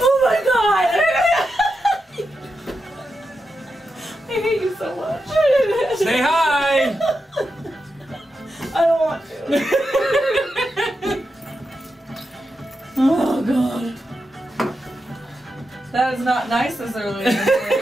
Oh my god! I hate you so much. Say hi! I don't want to. oh god. That is not nice this early in the morning.